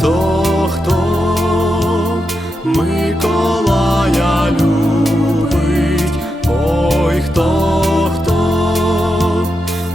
хто, хто? Миколая любить, ой хто, хто?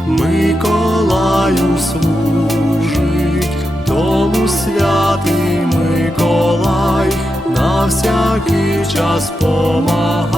Миколаю служить, тому святий Миколай на всякий час помагає.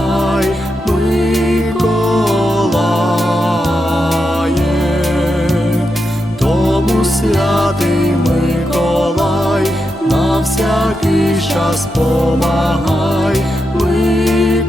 Всякий час помагай, Миколає.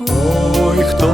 Ой, хто,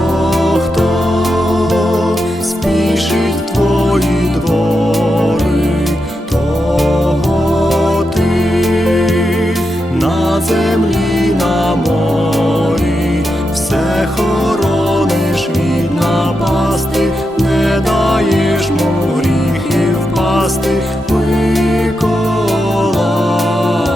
хто спішить в твої двори, того ти на землі, на морі, все хорониш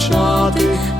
величати,